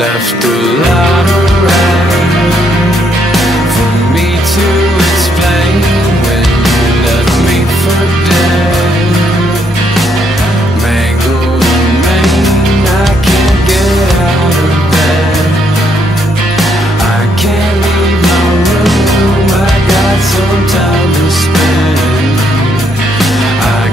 left a lot alone